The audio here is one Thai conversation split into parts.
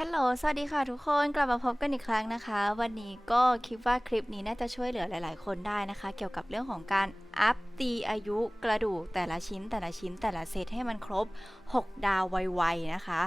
ฮัลโหล สวัสดีค่ะทุกคน กลับมาพบกันอีกครั้งนะคะ วันนี้ก็คิดว่าคลิปนี้น่าจะช่วยเหลือหลาย ๆ คนได้นะคะ เกี่ยวกับเรื่องของการอัพตีอายุกระดูกแต่ละชิ้นแต่ละชิ้นแต่ละเซตให้มันครบ 6 ดาวไวๆนะคะ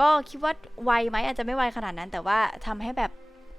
ก็คิดว่าไวไหมอาจจะไม่ไวขนาดนั้น แต่ว่าทำให้แบบ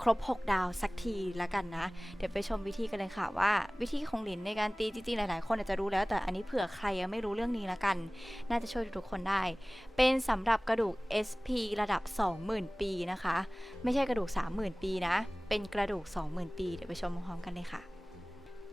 ครบ 6 ดาวสักทีละกันนะ เดี๋ยวไปชมวิธีกันเลยค่ะว่าวิธีของหลินในการตีจริงๆหลายๆ คนอาจจะรู้แล้ว แต่อันนี้เผื่อใครยังไม่รู้เรื่องนี้ละกัน น่าจะช่วยทุกคนได้ เป็นสำหรับกระดูก SP ระดับ 20,000 ปีนะคะ ไม่ใช่กระดูก 30,000 ปีนะ เป็นกระดูก 20,000 ปี เดี๋ยวไปชมพร้อมกันเลยค่ะ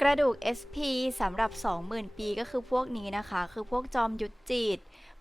กระดูก SP สำหรับ 20,000 ปีก็คือพวกนี้นะคะ คือพวกจอมยุทธจิต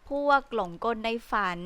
พวกหลงกลในฝัน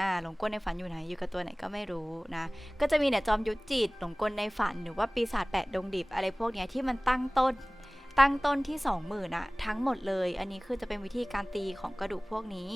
อ่าหลงกลในฝันอยู่ไหนอยู่กับตัวไหนก็ไม่รู้นะ ก็จะมีเนี่ยจอมยุทธจิตหลงกลในฝันหรือว่าปีศาจแปดดงดิบอะไรพวกเนี้ยที่มันตั้งต้นตั้งต้นที่ 20,000อะทั้งหมดเลย อันนี้คือจะเป็นวิธีการตีของกระดูกพวกนี้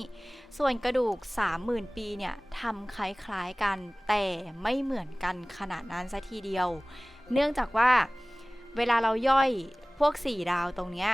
ส่วนกระดูก 30,000 ปีเนี่ยทำคล้ายๆกันแต่ไม่เหมือนกันขนาดนั้นซะทีเดียว เนื่องจากว่าเวลาเราย่อยพวก 4 ดาวตรงเนี้ย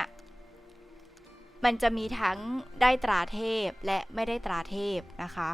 มันจะมีทั้งได้ตราเทพและไม่ได้ตราเทพนะคะ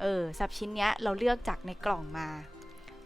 เออสับชิ้นเนี้ยเราเลือกจากในกล่องมา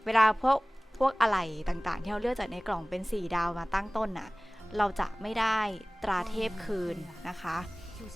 เวลาพวกพวกอะไรต่างๆ ที่เราเลือกจากในกล่องเป็น 4 ดาวมาตั้งต้นน่ะ เราจะไม่ได้ตราเทพคืนนะคะ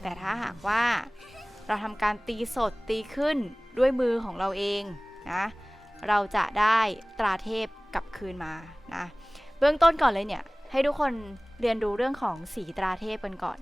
แต่ถ้าหากว่าเราทำการตีสดตีขึ้นด้วยมือของเราเองนะ เราจะได้ตราเทพกลับคืนมานะ เบื้องต้นก่อนเลยเนี่ย ให้ทุกคนเรียนรู้เรื่องของสีตราเทพกันก่อน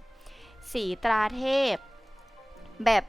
สีตราเทพแบบ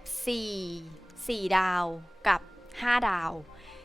4 4 ดาวกับ 5 ดาว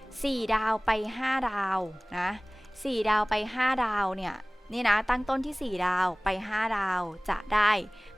4 ดาวไป 5 ดาวนะ4ดาวไป 5 ดาวเนี่ยนี่นะตั้งต้นที่ 4 ดาวไป 5 ดาวจะได้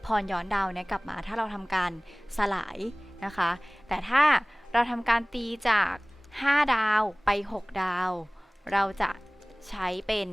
พรย้อนดาวเนี่ยกลับมาถ้าเราทำการสลายนะคะ แต่ถ้าเราทำการตีจาก 5 ดาวไป 6 ดาว เราจะใช้เป็น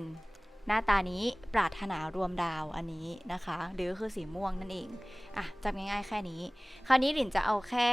หน้าตานี้ปรารถนารวมดาวอันนี้นะคะหรือคือสีม่วงนั่นเองอะจำง่ายๆแค่นี้ คราวนี้หลินจะเอาแค่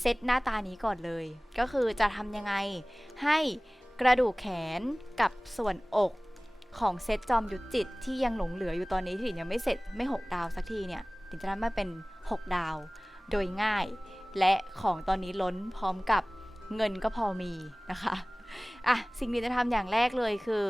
เซตหน้าตานี้ก่อนเลย ก็คือจะทำยังไงให้กระดูกแขนกับส่วนอกของเซตจอมยุทธจิตที่ยังหลงเหลืออยู่ตอนนี้ที่หลินยังไม่เสร็จไม่ 6 ดาวสักทีเนี่ยหลินจะทำมาเป็น 6 ดาวโดยง่าย และของตอนนี้ล้นพร้อมกับเงินก็พอมีนะคะอะสิ่งที่จะทำอย่างแรกเลยคือ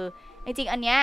จริงๆอันเนี้ย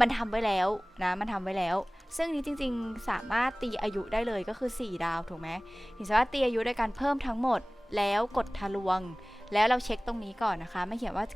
มันทำไว้แล้วนะ มันทำไว้แล้ว ซึ่งนี้จริงๆ สามารถตีอายุได้เลยก็คือ 4 ดาวถูกไหมถึงสามารถตีอายุด้วยการเพิ่มทั้งหมดแล้วกดทะลวง แล้วเราเช็คตรงนี้ก่อนนะคะไม่เขียนว่า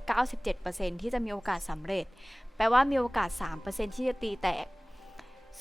97%ที่จะมีโอกาสสำเร็จ แปลว่ามีโอกาส 3%ที่จะตีแตก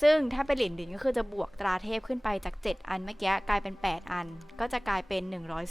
ซึ่งถ้าเป็นหลินหลินก็คือจะบวกตราเทพขึ้นไปจาก 7 อันเมื่อกี้กลายเป็น 8 อัน ก็จะกลายเป็น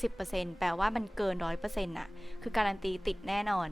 110%แปลว่ามันเกิน 100%น่ะ คือการันตีติดแน่นอน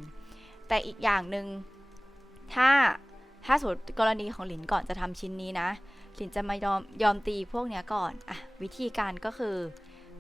แต่อีกอย่างหนึ่งถ้า ถ้าสมมติกรณีของหลินก่อนจะทำชิ้นนี้นะ หลินจะมายอมยอมตีพวกเนี้ยก่อนอะวิธีการก็คือ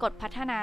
กดพัฒนา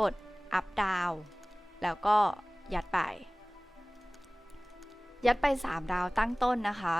กดอัพดาวแล้วก็ยัดไป ยัดไป 3 ดาวตั้งต้นนะคะ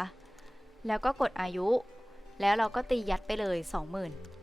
แล้วก็กดอายุ แล้วเราก็ตียัดไปเลย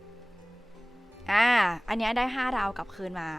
20,000อ่าอันเนี้ยได้ 5 ดาวกลับคืนมา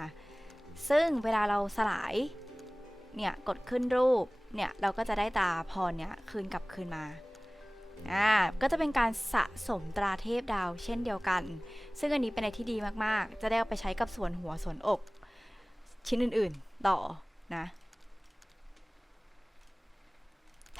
ซึ่งเวลาเราสลาย เนี่ย กดขึ้นรูป เนี่ยเราก็จะได้ตราพรเนี่ยคืนกลับคืนมาอ่าก็จะเป็นการสะสมตราเทพดาวเช่นเดียวกัน ซึ่งอันนี้เป็นอะไรที่ดีมากๆ จะได้เอาไปใช้กับส่วนหัวส่วนอก ชิ้นอื่นๆต่อนะ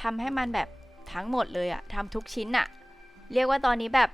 ทำให้มันแบบทั้งหมดเลยอะทำทุกชิ้นอะเรียกว่าตอนนี้แบบ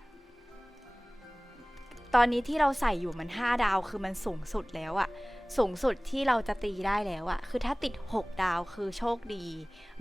ตอนนี้ที่เราใส่อยู่มัน 5 ดาวคือมันสูงสุดแล้วอะ สูงสุดที่เราจะตีได้แล้วอะคือถ้าติด 6 ดาวคือโชคดี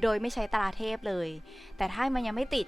โดยไม่ใช้ตราเทพเลย แต่ถ้ามันยังไม่ติด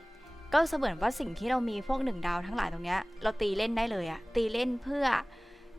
ก็เสมือนว่าสิ่งที่เรามีพวกหนึ่งดาวทั้งหลายตรงเนี้ยเราตีเล่นได้เลยอะตีเล่นเพื่อ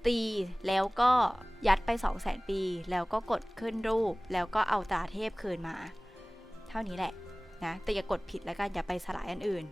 ตีแล้วก็ยัดไป2 0 0 0 0 0ปี แล้วก็กดขึ้นรูป แล้วก็เอาตราเทพคืนมา เท่านี้แหละนะแต่อย่ากดผิดแล้วกันอย่าไปสลายอันอื่น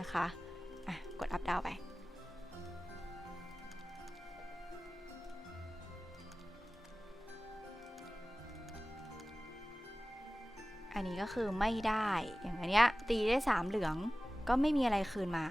นะคะอะกดอัพดาวไป อันนี้ก็คือไม่ได้ อย่างอันเนี้ยตีได้สามเหลืองก็ไม่มีอะไรคืนมา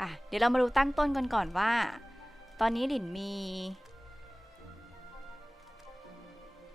อะ เดี๋ยวเรามาดูตั้งต้นกันก่อนว่า ตอนนี้หลินมี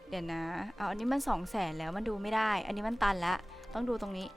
เดี๋ยวนะ เอาอันนี้มันสองแสนแล้วมันดูไม่ได้ อันนี้มันตันแล้วต้องดูตรงนี้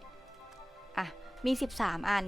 อะ มี 13 อัน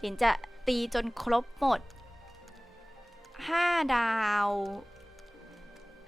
หลินจะตีจนครบหมด 5 ดาว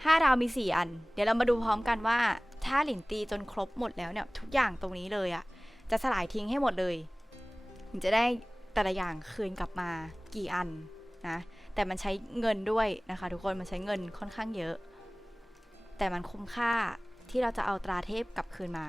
ห้าดาวมีสี่อัน เดี๋ยวเรามาดูพร้อมกันว่า ถ้าหลินตีจนครบหมดแล้วเนี่ยทุกอย่างตรงนี้เลยอะจะสลายทิ้งให้หมดเลยหลินจะได้แต่ละอย่างคืนกลับมากี่อันนะแต่มันใช้เงินด้วยนะคะ ทุกคนมันใช้เงินค่อนข้างเยอะ แต่มันคุ้มค่าที่เราจะเอาตราเทพกลับคืนมา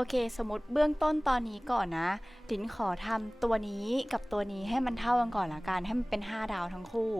โอเค สมมติเบื้องต้นตอนนี้ก่อนนะดินขอทำตัวนี้กับตัวนี้ให้มันเท่ากันก่อนละกัน ให้มันเป็น 5 ดาวทั้งคู่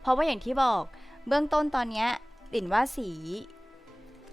เพราะว่าอย่างที่บอกเบื้องต้นตอนเนี้ยดินว่าสี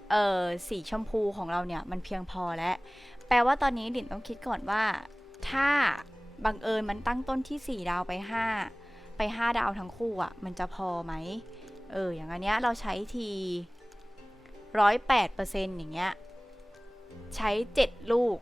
เอ่อสีชมพูของเราเนี่ยมันเพียงพอแล้ว แปลว่าตอนนี้ดินต้องคิดก่อนว่า ถ้าบังเอิญมันตั้งต้นที่ 4 ดาวไป 5 ไป 5 ดาวทั้งคู่อะ มันจะพอไหมเอออย่างอันเนี้ยเราใช้ทีร้อยแปดเปอร์เซ็นต์อย่างเงี้ย ใช้ 7 ลูก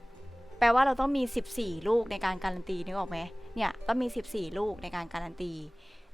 แปลว่าเราต้องมี 14 ลูกในการการันตีนึกออกไหมเนี่ยต้องมี 14 ลูกในการการันตี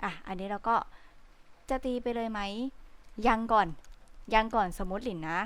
อะอันนี้เราก็จะตีไปเลยไหมยังก่อน ยังก่อนสมมติหลินนะ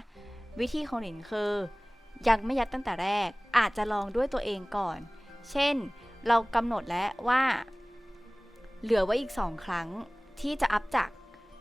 วิธีของหลินคือ ยังไม่ยัดตั้งแต่แรก อาจจะลองด้วยตัวเองก่อน เช่นเรากำหนดแล้วว่า เหลือไว้อีก 2 ครั้งที่จะอัพจาก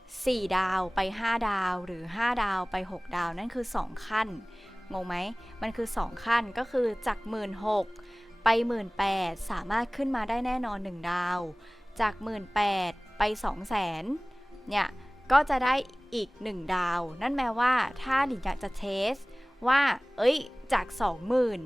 4 ดาวไป 5 ดาวหรือ 5 ดาวไป 6 ดาวนั่นคือ 2 ขั้น งงไหม มันคือ 2 ขั้นก็คือจาก 1 6ื่นไป 1 8ื่นสามารถขึ้นมาได้แน่นอน 1 ดาว จาก 1 8ื่นไป 2 0 0แสนเนี่ย ก็จะได้อีก 1 ดาว นั่นแปลว่าถ้าหลินอยากจะเทสว่า เอ้ย จาก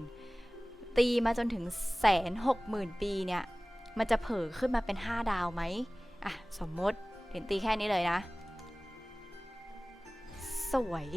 20,000 ตีมาจนถึงแสนหกหมื่นปีเนี่ย มันจะเผลอขึ้นมาเป็น 5 ดาวไหมอะ สมมติเหลินตีแค่นี้เลยนะ สวย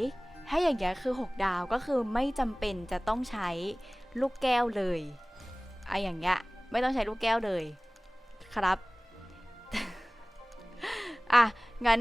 ถ้าอย่างเงี้ยคือ 6 ดาวก็คือไม่จำเป็นจะต้องใช้ลูกแก้วเลยไออย่างเงี้ยไม่ต้องใช้ลูกแก้วเลย ครับ อะ งั้น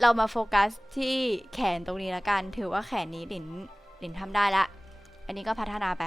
เรามาโฟกัสที่แขนตรงนี้ละกัน ถือว่าแขนนี้หลินหลินทำได้ละ อันนี้ก็พัฒนาไป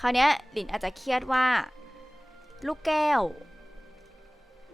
คราวเนี้ยหลินอาจจะเครียดว่า ลูกแก้ว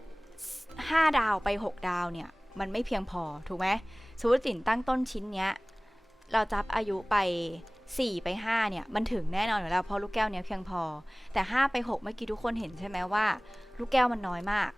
5ดาวไป6ดาวเนี่ย มันไม่เพียงพอถูกไหม สมมติสินตั้งต้นชิ้นเนี้ย เราจับอายุไป 4 ไป 5 เนี่ย มันถึงแน่นอนอยู่แล้วเพราะลูกแก้วเนี้ยเพียงพอ แต่ 5 ไป 6 เมื่อกี้ทุกคนเห็นใช่ไหมว่า ลูกแก้วมันน้อยมาก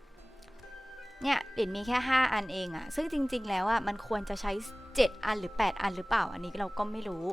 เนี่ยเด่นมีแค่ 5 อันเองอะซึ่งจริง ๆ แล้วอะมันควรจะใช้ 7 อันหรือ 8 อันหรือเปล่า อันนี้เราก็ไม่รู้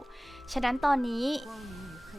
ฉะนั้นตอนนี้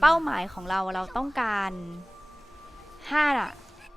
เป้าหมายของเราเราต้องการ5อะ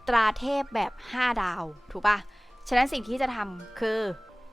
ตราเทพแบบ 5 ดาว ถูกปะฉะนั้นสิ่งที่จะทำคือ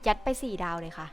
ยัดไป 4 ดาวเลยค่ะ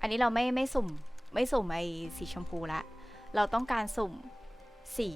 อันนี้เราไม่ไม่สุ่มไม่สุ่มไอสีชมพูละ เราต้องการสุ่มสี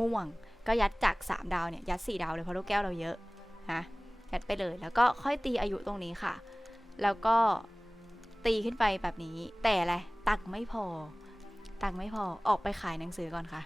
ม่วง ก็ยัดจาก 3 ดาวเนี่ยยัด 4 ดาวเลยเพราะลูกแก้วเราเยอะนะยัดไปเลยแล้วก็ค่อยตีอายุตรงนี้ค่ะ แล้วก็ตีขึ้นไปแบบนี้ แต่อะไรตังไม่พอ ตังไม่พอออกไปขายหนังสือก่อนค่ะ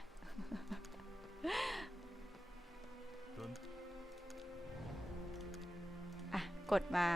อะ กดมา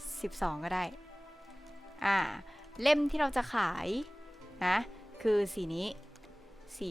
12 ก็ได้ อ่า เล่มที่เราจะขายนะคือสีนี้ สี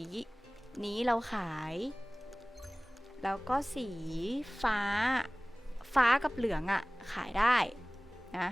นี้เราขาย แล้วก็สีฟ้า ฟ้ากับเหลืองอะ่ะ ขายได้นะ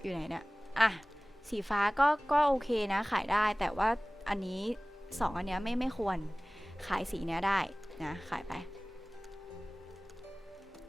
อยู่ไหนเนี่ยอะสีฟ้าก็ก็โอเคนะขายได้แต่ว่าอันนี้สองอันเนี้ยไม่ไม่ควรขายสีเนี้ยได้นะขายไป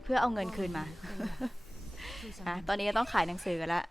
เพื่อเอาเงินคืนมาอะตอนนี้ก็ต้องขายหนังสือกันละ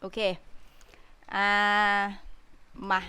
โอเค อ่า มา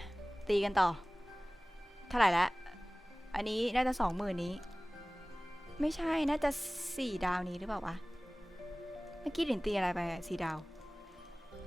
ตีกันต่อ เท่าไหร่ละ อันนี้น่าจะสองหมื่นนี้ ไม่ใช่ น่าจะสี่ดาวนี้หรือเปล่าวะ เมื่อกี้หินตีอะไรไปสี่ดาว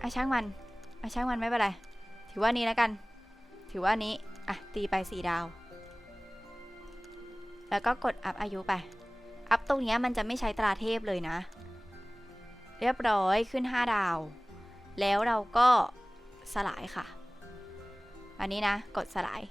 อะช่างมันอะช่างมันไม่เป็นไร ถือว่านี้แล้วกัน ถือว่านี้ อะ ตีไปสี่ดาว แล้วก็กดอัพอายุไป อัพตรงนี้มันจะไม่ใช้ตราเทพเลยนะ เรียบร้อยขึ้น 5 ดาว แล้วเราก็ สลายค่ะ อันนี้นะ กดสลาย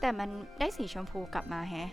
แต่มันได้สีชมพูกลับมาแฮะ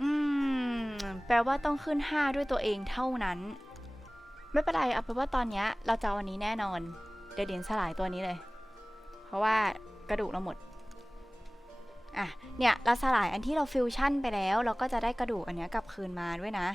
อืม แปลว่าต้องขึ้น 5 ด้วยตัวเองเท่านั้น ไม่เป็นไร เอาเป็นว่าตอนเนี้ยเราจะเอาอันนี้แน่นอน เดี๋ยวเดียนสลายตัวนี้เลย เพราะว่ากระดูกเราหมดอะ เนี่ย เราสลายอันที่เราฟิวชั่นไปแล้ว เราก็จะได้กระดูกอันเนี้ยกลับคืนมาด้วยนะ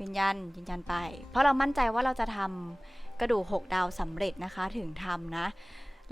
ยืนยันยืนยันไป เพราะเรามั่นใจว่าเราจะทำ กระดูกหกดาวสำเร็จนะคะถึงทำนะ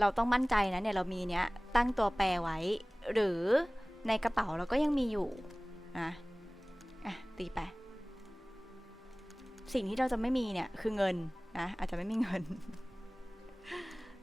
เราต้องมั่นใจนะเนี่ยเรามีเนี้ยตั้งตัวแปรไว้ หรือในกระเป๋าเราก็ยังมีอยู่นะอะตีไปสิ่งที่เราจะไม่มีเนี่ยคือเงินนะอาจจะไม่มีเงิน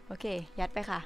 โอเค ยัดไปค่ะ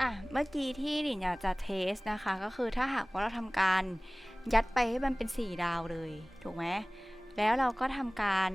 อะเมื่อกี้ที่หลินอยากจะเทสนะคะ ก็คือถ้าหากว่าเราทำการยัดไปให้มันเป็น 4 ดาวเลย ถูกไหมแล้วเราก็ทำการ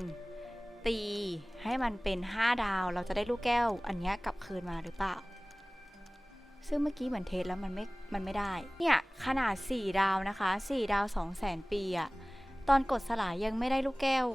ตีให้มันเป็น 5 ดาว เราจะได้ลูกแก้ว อันนี้กลับคืนมาหรือเปล่า ซึ่งเมื่อกี้เหมือนเทสแล้วมันไม่ มันไม่ได้ เนี่ยขนาด 4 ดาวนะคะ 4 ดาว 2 0 0 0 0 0 ปีอะตอนกดสลายยังไม่ได้ลูกแก้ว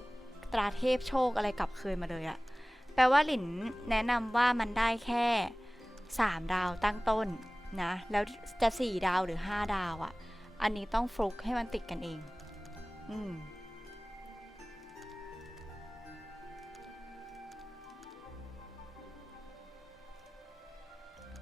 ตราเทพโชคอะไรกลับคืนมาเลยอะแปลว่าหลินแนะนำว่ามันได้แค่ 3 ดาวตั้งต้นนะ แล้วจะ 4 ดาวหรือ 5 ดาวอะอันนี้ต้องฟลุกให้มันติดกันเอง อืม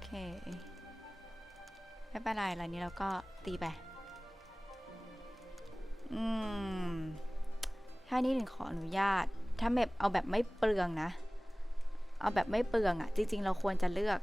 เค ไม่เป็นไรแล้วนี้เราก็ตีไป อืม ถ้านี่ถึงขออนุญาต ถ้าแบบเอาแบบไม่เปลืองนะ เอาแบบไม่เปลืองอะ่ะ จริง ๆ เราควรจะเลือก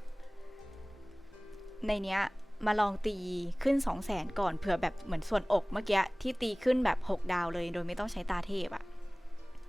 ในเนี้ย มาลองตีขึ้น2 0 0แสนก่อนเผื่อแบบเหมือนส่วนอกเมื่อกี้ที่ตีขึ้นแบบ6ดาวเลยโดยไม่ต้องใช้ตาเทพอะ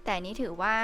แต่นนี้ถือว่า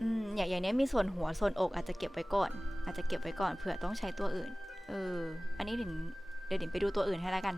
อืมอย่างอย่างนี้มีส่วนหัวส่วนอกอาจจะเก็บไว้ก่อน อาจจะเก็บไว้ก่อนเผื่อต้องใช้ตัวอื่น เออ อันนี้หลินเดี๋ยวหลินไปดูตัวอื่นให้แล้วกัน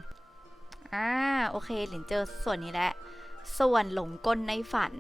อ่าโอเคหลินเจอส่วนนี้แหละส่วนหลงกลในฝัน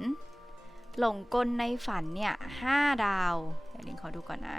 หลงกลในฝันเนี่ยห้าดาว เดี๋ยวลิงขอดูก่อนนะ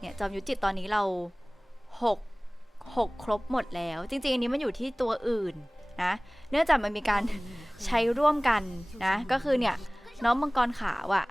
เนี่ยจอมยุทธจิตตอนนี้เราหกหกครบหมดแล้ว จริงๆ อันนี้มันอยู่ที่ตัวอื่นนะ เนื่องจากมันมีการใช้ร่วมกันนะ ก็คือเนี่ยน้องมังกรขาวอะ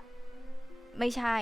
ไม่ใช่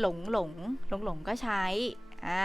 หลงหลงหลงหลงก็ใช้อ่า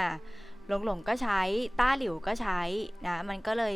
หลงหลงก็ใช้ ต้าหลิวก็ใช้นะมันก็เลย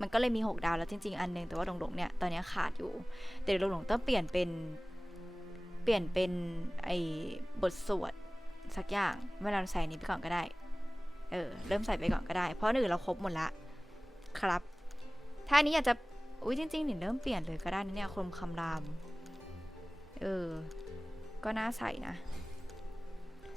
มันก็เลยมี 6 ดาวแล้วจริง ๆ อันหนึงแต่ว่าหลงหลงเนี่ยตอนนี้ขาดอยู่ แต่หลงหลงต้องเปลี่ยนเป็นเปลี่ยนเป็นไอ้บทสวดสักอย่างเวลาเราใส่นี้ไปก่อนก็ได้ เออ เริ่มใส่ไปก่อนก็ได้ เพราะหนึ่งเราครบหมดละ ครับ ถ้าอันนี้อยากจะ อุ้ยจริงๆหนิเริ่มเปลี่ยนเลยก็ได้นะเนี่ยคมคำราม เออ ก็น่าใส่นะ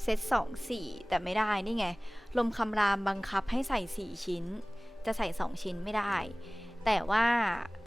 เซตสองสี่แต่ไม่ได้นี่ไง ลมคำรามบังคับให้ใส่สี่ชิ้น จะใส่สองชิ้นไม่ได้ แต่ว่า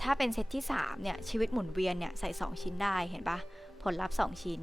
ถ้าเป็นเซตที่สามเนี่ย ชีวิตหมุนเวียนเนี่ยใส่สองชิ้นได้เห็นปะผลลัพธ์สองชิ้น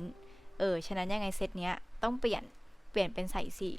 เออ ฉะนั้นยังไงเซตเนี้ยต้องเปลี่ยน เปลี่ยนเป็นใส่สี่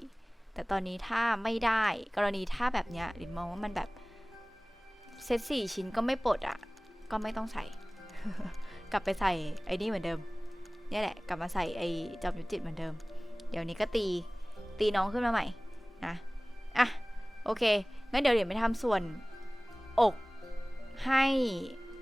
แต่ตอนนี้ถ้าไม่ได้กรณีถ้าแบบเนี้ยลินมองว่ามันแบบเซตสี่ชิ้นก็ไม่ปลดอะ ก็ไม่ต้องใส่ กลับไปใส่ไอ้นี่เหมือนเดิม เนี่ยแหละ กลับมาใส่ไอ้จอมยุทธจิตเหมือนเดิม เดี๋ยวนี้ก็ตี ตีน้องขึ้นมาใหม่นะอะโอเคงั้นเดี๋ยวเดี๋ยวไปทำส่วนอกให้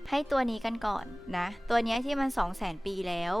ให้ตัวนี้กันก่อนนะ ตัวนี้ที่มัน2 0 0 0 0 0 ปีแล้ว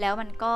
แล้วมันก็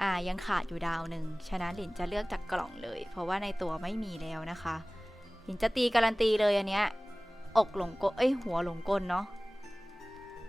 อ่ายังขาดอยู่ดาวหนึ่งฉะนั้นหลินจะเลือกจากกล่องเลย เพราะว่าในตัวไม่มีแล้วนะคะหลินจะตีการันตีเลยอันเนี้ยอกหลงกลเอ้ยหัวหลงกลเนาะ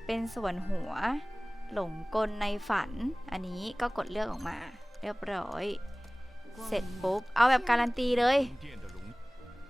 เป็นส่วนหัว หลงกลในฝัน อันนี้ก็กดเลือกออกมา เรียบร้อย เสร็จปุ๊บ เอาแบบการันตีเลย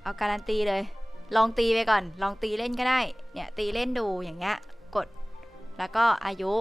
เอาการันตีเลย ลองตีไปก่อน ลองตีเล่นก็ได้ เนี่ยตีเล่นดูอย่างเงี้ย กด แล้วก็อายุ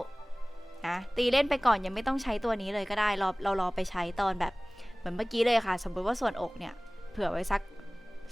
นะตีเล่นไปก่อนยังไม่ต้องใช้ตัวนี้เลยก็ได้รอเรารอไปใช้ตอนแบบ เหมือนเมื่อกี้เลยค่ะ สมมติว่าส่วนอกเนี่ย เผื่อไว้สัก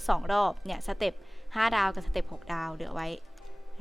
สองรอบ เนี่ยสเต็ปห้าดาวกับสเต็ปหกดาวเหลือไว้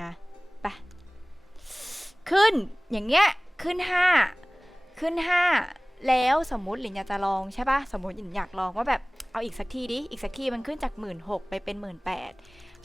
นะไป ขึ้น อย่างเงี้ย ขึ้นห้า ขึ้นห้า แล้วสมมติหลินอยากจะลองใช่ปะสมมติหลินอยากลองว่าแบบเอาอีกสักทีดิ อีกสักทีมันขึ้นจากหมื่นหกไปเป็นหมื่นแปด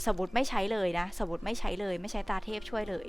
สมมติไม่ใช้เลยนะ สมมติไม่ใช้เลย ไม่ใช้ตาเทพช่วยเลย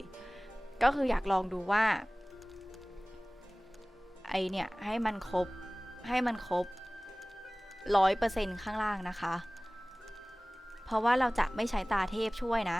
ก็คืออยากลองดูว่า ไอเนี่ยให้มันครบ ให้มันครบร้อยเปอร์เซ็นข้างล่างนะคะ เพราะว่าเราจะไม่ใช้ตาเทพช่วยนะ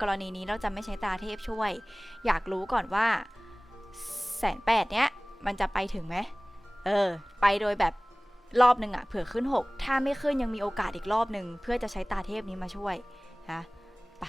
กรณีนี้เราจะไม่ใช้ตาเทพช่วย อยากรู้ก่อนว่าแสนแปดเนี้ยมันจะไปถึงไหมเออ ไปโดยแบบรอบหนึ่งอะเผื่อขึ้น 6 ถ้าไม่ขึ้นยังมีโอกาสอีกรอบหนึ่งเพื่อจะใช้ตาเทพนี้มาช่วยนะไป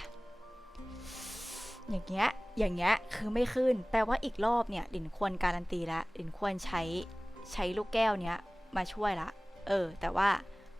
อย่างเงี้ย อย่างเงี้ยคือไม่ขึ้น แปลว่าอีกรอบเนี่ยลินควรการันตีละลินควรใช้ใช้ลูกแก้วเนี้ยมาช่วยละ เออ แต่ว่า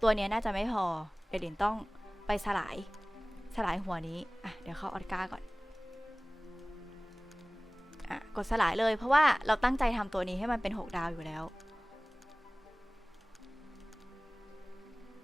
ตัวเนี้ยน่าจะไม่พอเดี๋ยวลินต้องไปสลาย สลายหัวนี้ อะ เดี๋ยวเข้าออดก้าก่อน อะ กดสลายเลย เพราะว่าเราตั้งใจทำตัวนี้ให้มันเป็น 6 ดาวอยู่แล้ว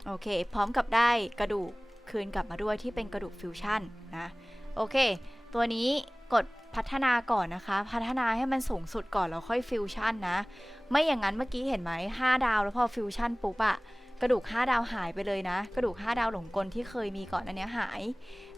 โอเค พร้อมกับได้กระดูกคืนกลับมาด้วยที่เป็นกระดูกฟิวชั่นนะ โอเค ตัวนี้กดพัฒนาก่อนนะคะ พัฒนาให้มันสูงสุดก่อนแล้วค่อยฟิวชั่นนะ ไม่อย่างนั้นเมื่อกี้เห็นไหม5ดาวแล้วพอฟิวชั่นปุ๊บอะ กระดูก5ดาวหายไปเลยนะ กระดูก5ดาวหลงกลที่เคยมีก่อนอันเนี้ยหาย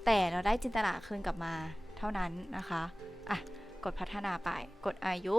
แต่เราได้จินตนาคืนกลับมาเท่านั้นนะคะอะกดพัฒนาไป กดอายุ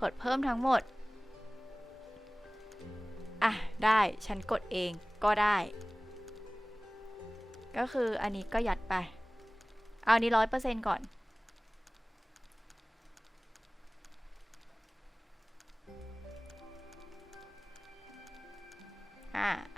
กดเพิ่มทั้งหมดอะได้ฉันกดเองก็ได้ ก็คืออันนี้ก็ยัดไป เอาอันนี้ร้อยเปอร์เซ็นต์ก่อน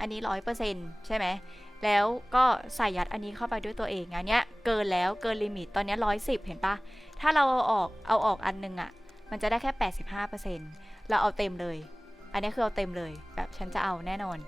อันนี้ร้อยเปอร์เซ็นต์ใช่ไหมแล้วก็ใส่ยัดอันนี้เข้าไปด้วยตัวเองอันเนี้ยเกินแล้วเกินลิมิตตอนเนี้ร้อยสิบเห็นปะถ้าเราเอาออกเอาออกอันนึงอะ่ะมันจะได้แค่แปดสิบห้าเปอร์เซ็นต์เราเอาเต็มเลย อันนี้คือเอาเต็มเลย แบบฉันจะเอาแน่นอน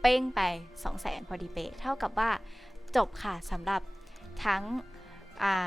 เป้งไป 2 0 0แสนพอดีเป๊ะ เท่ากับว่าจบค่ะสำหรับทั้ง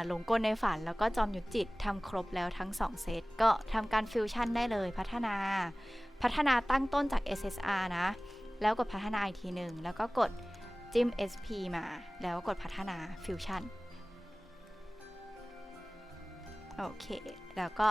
หลงกลในฝันแล้วก็จอมยุทธจิตทำครบแล้วทั้ง 2 เซต ก็ทำการฟิวชั่นได้เลยพัฒนา พัฒนาตั้งต้นจาก SSR นะ แล้วกดพัฒนาอีกทีหนึ่งแล้วก็กดจิ้ม SP มา แล้วกดพัฒนาฟิวชั่นโอเค แล้วก็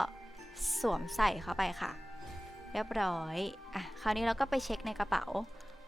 สวมใส่เข้าไปค่ะ เรียบร้อย อะ คราวนี้เราก็ไปเช็คในกระเป๋า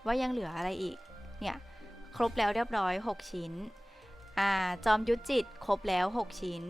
ว่ายังเหลืออะไรอีก เนี่ย ครบแล้วเรียบร้อย 6 ชิ้น อ่า จอมยุทธจิต ครบแล้ว 6 ชิ้น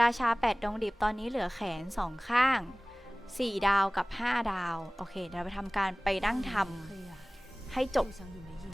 ราชา 8 ดงดิบ ตอนนี้เหลือแขน 2 ข้าง 4 ดาวกับ 5 ดาว โอเค เดี๋ยวเราไปทำการไปนั่งทำ ให้จบ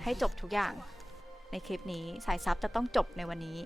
ให้จบทุกอย่างในคลิปนี้สายซับจะต้องจบในวันนี้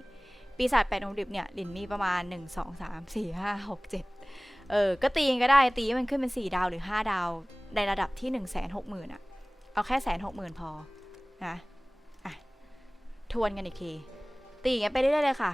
ปีศาจแปดดงดิบเนี่ยลินมีประมาณ 1 2 3 4 5 6 7เออก็ตีก็ได้ตีมันขึ้นเป็น 4 ดาวหรือ 5 ดาว ในระดับที่ 1 6 0 0 0 0อะเอาแค่แสนหกหมื่นพอนะอะทวนกันอีกที ตีอย่างเงี้ยไปเรื่อยๆเลยค่ะ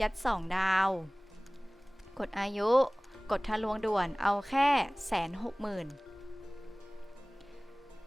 ยัดสองดาว กดอายุ กดทะลวงด่วนเอาแค่แสนหกหมื่น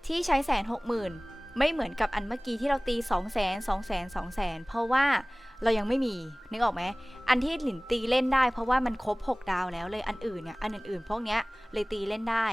ที่ใช้แสนหกหมื่นไม่เหมือนกับอันเมื่อกี้ที่เราตี 2 0 0แสน2 0 0แสน2 0 0แสนเพราะว่าเรายังไม่มีนึกออกไหมอันที่หลินตีเล่นได้ เพราะว่ามันครบ 6 ดาวแล้วเลยอันอื่นเนี่ยอันอื่นๆ พวกเนี้ยเลยตีเล่นได้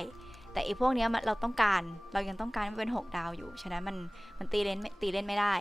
แต่อ้พวกเนี้ยเราต้องการเรายังต้องการมันเป็น 6 ดาวอยู่ ฉะนั้นมันมันตีเล่นตีเล่นไม่ได้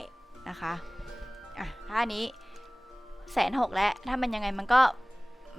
นะคะอะถ้านนี้แสนหกแล้วถ้ามันยังไงมันก็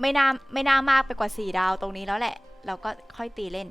ไม่น่าไม่น่ามากไปกว่า 4 ดาวตรงนี้แล้วแหละ เราก็ค่อยตีเล่น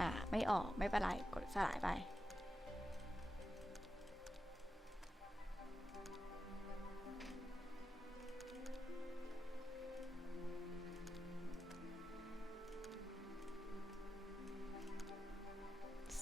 อ่าไม่ออกไม่เป็นไรกดสลายไป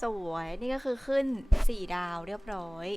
สวยนี่ก็คือขึ้น 4 ดาวเรียบร้อย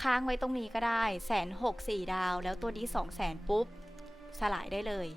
ค้างไว้ตรงนี้ก็ได้แสนหกสี่ดาว แล้วตัวนี้2 0 0แสนปุ๊บ สลายได้เลย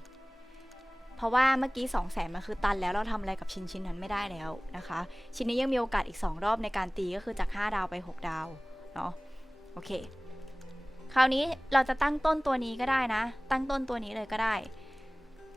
เพราะว่าเมื่อกี้2 0 0แสนมันคือตันแล้วเราทำอะไรกับชิ้นชิ้นนั้นไม่ได้แล้วนะคะ ชิ้นนี้ยังมีโอกาสอีก 2 รอบในการตีก็คือจาก 5 ดาวไป 6 ดาวเนาะโอเค คราวนี้เราจะตั้งต้นตัวนี้ก็ได้นะ ตั้งต้นตัวนี้เลยก็ได้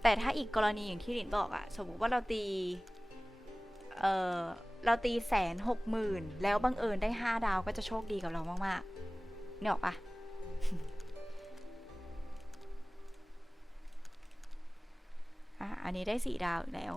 แต่ถ้าอีกกรณีอย่างที่หลินบอกอะสมมติว่าเราตีเออเราตีแสนหกหมื่นแล้วบังเอิญได้ห้าดาวก็จะโชคดีกับเรามากๆเนี่ยออปะ อะอันนี้ได้สี่ดาวแล้ว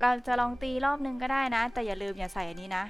เราจะลองตีรอบนึงก็ได้นะ แต่อย่าลืมอย่าใส่อันนี้นะ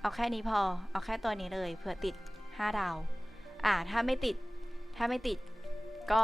เอาแค่นี้พอ เอาแค่ตัวนี้เลยเผื่อติดห้าดาว อ่าถ้าไม่ติด ถ้าไม่ติดก็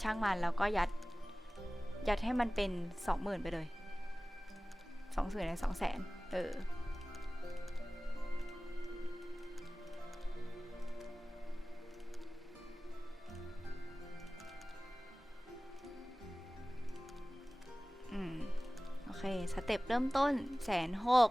ช่างมันแล้วก็ยัด ยัดให้มันเป็นสองหมื่นไปเลยสองแสนสองแสนเออ สเต็ปเริ่มต้นแสนหก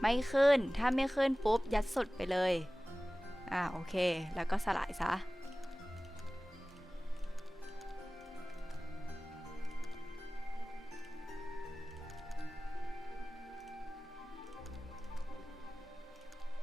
ไม่ขึ้น ถ้าไม่ขึ้นปุ๊บ ยัดสุดไปเลย อ่าโอเค แล้วก็สลายซะ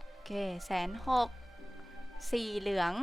โอเคแสนหกสี่เหลือง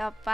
ต่อไป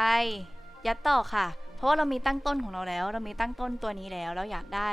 ยัดต่อค่ะ เพราะว่าเรามีตั้งต้นของเราแล้ว เรามีตั้งต้นตัวนี้แล้ว เราอยากได้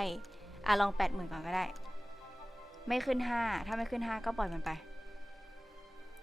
อะลองแปดหมื่นก่อนก็ได้ ไม่ขึ้นห้าถ้าไม่ขึ้นห้าก็ปล่อยมันไป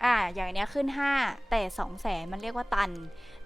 อะอย่างเนี้ยขึ้นห้าแต่สองแสนมันเรียกว่าตัน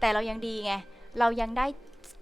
แต่เรายังดีไง เรายังได้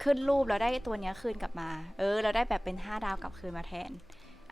ขึ้นรูปแล้วได้ตัวเนี้ยคืนกลับมา เออ เราได้แบบเป็นห้าดาวกลับคืนมาแทน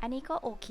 อันนี้ก็โอเค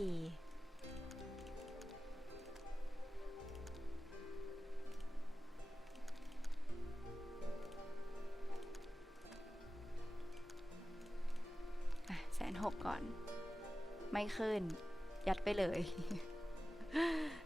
แสนหกก่อน ไม่ขึ้น ยัดไปเลย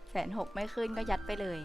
แสนหกไม่ขึ้นก็ยัดไปเลย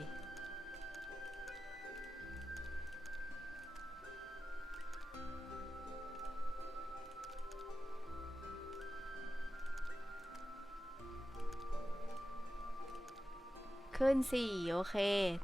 ขึ้นสี่โอเค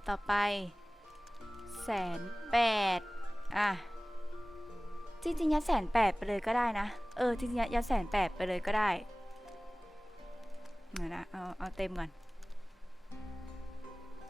ต่อไปแสนแปดอะ จริงๆ ยัดแสนแปดไปเลยก็ได้นะ เออ จริงๆ ยัดยัดแสนแปดไปเลยก็ได้ เดี๋ยวนะเอาเอาเต็มก่อน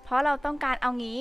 เพราะเราต้องการเอางี้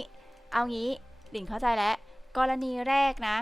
เอางี้หลินเข้าใจแล้ว กรณีแรกนะ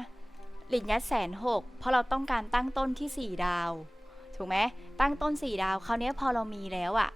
หลินยัดแสนหกเพราะเราต้องการตั้งต้นที่สี่ดาว ถูกไหมตั้งต้นสี่ดาว คราวเนี้ยพอเรามีแล้วอะ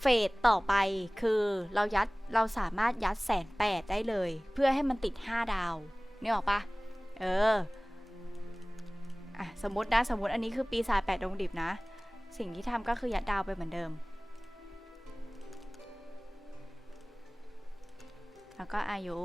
เฟสต่อไปคือเรายัดเราสามารถยัดแสนแปดได้เลย เพื่อให้มันติดห้าดาวนี่ออกปะเอออะสมมตินะ สมมติอันนี้คือปีศาจแปดดวงดิบนะ สิ่งที่ทำก็คือยัดดาวไปเหมือนเดิม แล้วก็อายุ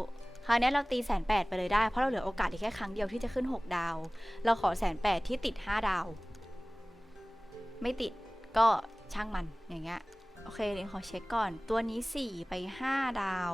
คราวนี้เราตีแสนแปดไปเลยได้ เพราะเราเหลือโอกาสอีกแค่ครั้งเดียวที่จะขึ้น 6 ดาว เราขอแสนแปดที่ติด 5 ดาว ไม่ติดก็ช่างมันอย่างเงี้ย โอเคเดี๋ยวขอเช็คก่อน ตัวนี้ 4 ไป 5 ดาว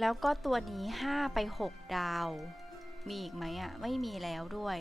แล้วก็ตัวนี้ 5 ไป 6 ดาว มีอีกไหมอะ่ะไม่มีแล้วด้วย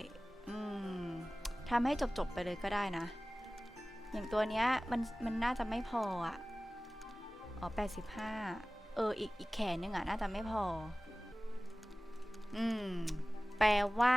อืม ทำให้จบๆไปเลยก็ได้นะ อย่างตัวเนี้ยมันมันน่าจะไม่พออะ อ๋อแปดสิบห้าเอออีกอีกแขนนึงอะน่าจะไม่พอ อืม แปลว่า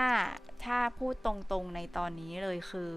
ถ้าพูดตรงๆในตอนนี้เลยคือ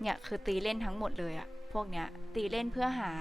เนี่ยคือตีเล่นทั้งหมดเลยอะพวกเนี้ย ตีเล่นเพื่อหา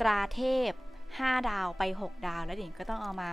ตราเทพ 5 ดาวไป 6 ดาวแล้วเดี๋ยวก็ต้องเอามา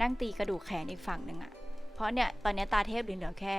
นั่งตีกระดูกแขนอีกฝั่งหนึ่งอะเพราะเนี่ยตอนเนี้ยตาเทพเหลือแค่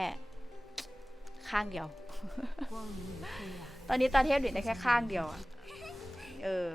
ข้างเดียว ตอนนี้ตาเทพเหลือได้แค่ข้างเดียวอะเออ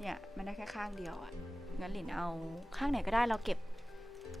เนี่ยมันได้แค่ข้างเดียวอะงั้นหลินเอาข้างไหนก็ได้เราเก็บ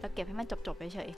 เราเก็บให้มันจบๆไปเฉย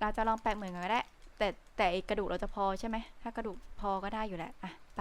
เราจะลองแปะเหมือนกันก็ได้ แต่แต่กระดูกเราจะพอใช่ไหม ถ้ากระดูกพอก็ได้อยู่แหละอะไป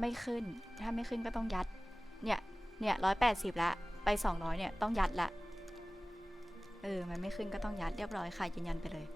ไม่ขึ้น ถ้าไม่ขึ้นก็ต้องยัด เนี่ย เนี่ยร้อยแปดสิบละ ไปสองร้อยเนี่ยต้องยัดละ เออ มันไม่ขึ้นก็ต้องยัดเรียบร้อยค่ะยืนยันไปเลย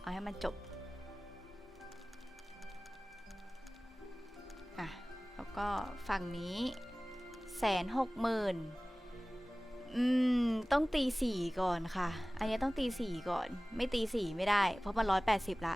เอาให้มันจบ อะ แล้วก็ฝั่งนี้แสนหกหมื่นอืม ต้องตีสี่ก่อนค่ะ อันนี้ต้องตีสี่ก่อน ไม่ตีสี่ไม่ได้ เพราะมันร้อยแปดสิบละ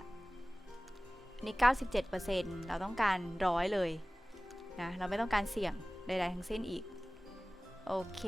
อันนี่เก้าสิบเจ็ดเปอร์เซ็นต์เราต้องการร้อยเลยนะ เราไม่ต้องการเสี่ยงใดๆทั้งสิ้นอีก โอเค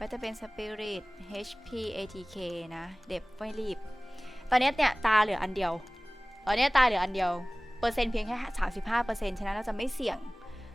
ก็จะเป็น Spirit HP ATK นะ เด็บไม่รีบ ตอนนี้เนี่ยตาเหลืออันเดียว ตอนนี้ตาเหลืออันเดียว เปอร์เซ็นต์เพียงแค่ 35เปอร์เซ็นต์ฉะนั้นเราจะไม่เสี่ยง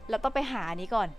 เราต้องไปหาอันนี้ก่อน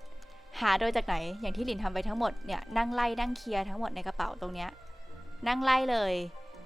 หาโดยจากไหน อย่างที่หลินทำไปทั้งหมดเนี่ย นั่งไล่ นั่งเคลียร์ทั้งหมดในกระเป๋าตรงเนี้ย นั่งไล่เลย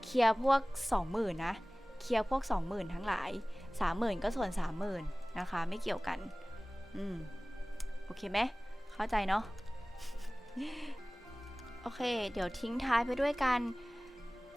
เคลียร์พวก 20,000นะ เคลียร์พวก 20,000 ทั้งหลาย 30,000 ก็ส่วน 30,000 นะคะ ไม่เกี่ยวกัน อืม โอเคไหม เข้าใจเนาะ โอเค เดี๋ยวทิ้งท้ายไปด้วยกัน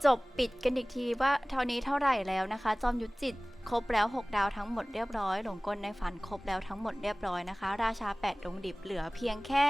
จบปิดกันอีกทีว่าเท่านี้เท่าไหร่แล้วนะคะ จอมยุทธจิตครบแล้ว 6 ดาวทั้งหมดเรียบร้อย หลงกลในฝันครบแล้วทั้งหมดเรียบร้อยนะคะ ราชา 8 ดงดิบเหลือเพียงแค่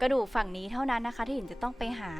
กระดูกฝั่งนี้เท่านั้นนะคะ ที่ถึงจะต้องไปหา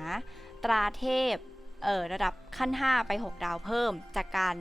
ตราเทพเออระดับขั้น 5 ไป 6 ดาวเพิ่ม จากการ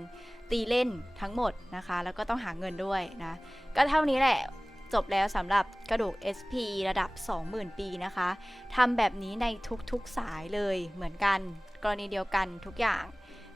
ตีเล่นทั้งหมดนะคะ แล้วก็ต้องหาเงินด้วยนะ ก็เท่านี้แหละ จบแล้วสำหรับกระดูก SP ระดับ 20,000 ปีนะคะทำแบบนี้ในทุกๆสายเลยเหมือนกัน กรณีเดียวกันทุกอย่าง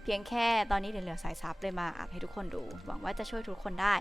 เพียงแค่ตอนนี้เหลือสายซับเลยมาอัพให้ทุกคนดู หวังว่าจะช่วยทุกคนได้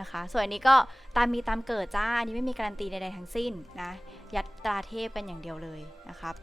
นะคะ ส่วนอันนี้ก็ตามมีตามเกิดจ้า อันนี้ไม่มีการันตีใดๆทั้งสิ้นนะ ยัดตราเทพกันอย่างเดียวเลยนะครับ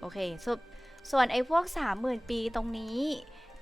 โอเคสุดส่วนไอ้พวก 30,000 ปีตรงนี้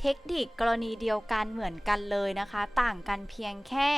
เทคนิคกรณีเดียวกันเหมือนกันเลยนะคะ ต่างกันเพียงแค่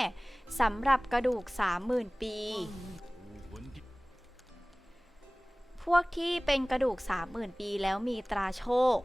สำหรับกระดูก 30,000 ปี พวกที่เป็นกระดูก 30,000 ปีแล้วมีตราโชค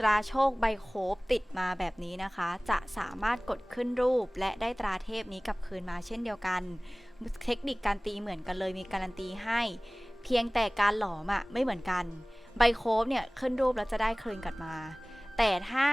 ตราโชคใบโคบติดมาแบบนี้นะคะ จะสามารถกดขึ้นรูป และได้ตราเทพนี้กลับคืนมาเช่นเดียวกัน เทคนิคการตีเหมือนกันเลยมีการันตีให้ เพียงแต่การหลอมอะไม่เหมือนกัน ใบโคบเนี่ยขึ้นรูปแล้วจะได้คืนกลับมา แต่ถ้า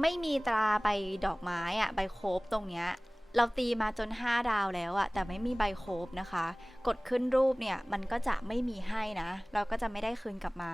ไม่มีตราใบดอกไม้อะใบโคบตรงเนี้ยเราตีมาจน 5 ดาวแล้วอะแต่ไม่มีใบโคบนะคะ กดขึ้นรูปเนี่ย มันก็จะไม่มีให้นะ เราก็จะไม่ได้คืนกลับมา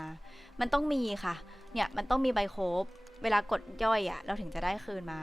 มันต้องมีค่ะ เนี่ย มันต้องมีใบโคบเวลากดย่อยอะเราถึงจะได้คืนมา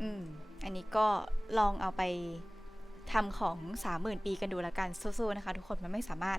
อืม อันนี้ก็ลองเอาไปทำของ 30,000 ปีกันดูแล้วกัน สู้ๆนะคะ ทุกคน มันไม่สามารถ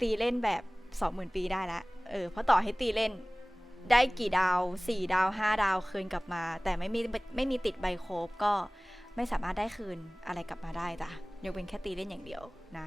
ตีเล่นแบบ 20,000 ปีได้ละ เออ เพราะต่อให้ตีเล่น ได้กี่ดาว4ดาว5ดาวคืนกลับมา แต่ไม่มีไม่มีติดใบโคบก็ไม่สามารถได้คืนอะไรกลับมาได้จ้ะยกเว้นแค่ตีเล่นอย่างเดียวนะ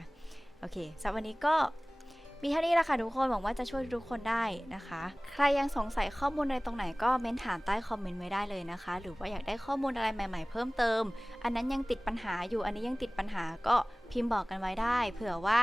โอเคสำหรับวันนี้ก็มีเท่านี้ละค่ะทุกคนหวังว่าจะช่วยทุกคนได้นะคะ ใครยังสงสัยข้อมูลอะไรตรงไหนก็เม้นถามใต้คอมเมนต์ไว้ได้เลยนะคะ หรือว่าอยากได้ข้อมูลอะไรใหม่ ๆ เพิ่มเติม อันนั้นยังติดปัญหาอยู่อันนี้ยังติดปัญหาก็พิมพ์บอกกันไว้ได้ เผื่อว่า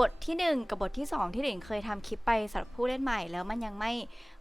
บททีหนึ่1 กับบทที่ 2 ที่หลิงเคยทำคลิปไปสำหรับผู้เล่นใหม่ แล้วมันยังไม่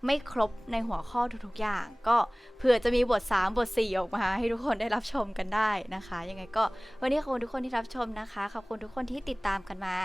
ไม่ครบในหัวข้อทุกๆอย่าง ก็เผื่อจะมีบท 3 บท 4 ออกมาให้ทุกคนได้รับชมกันได้นะคะ ยังไงก็วันนี้ขอบคุณทุกคนที่รับชมนะคะขอบคุณทุกคนที่ติดตามกันมา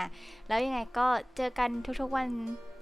แล้วยังไงก็เจอกันทุกๆวัน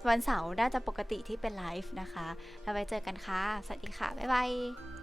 วันเสาร์น่าจะปกติที่เป็นไลฟ์นะคะแล้วไว้เจอกันค่ะสวัสดีค่ะบ๊ายบาย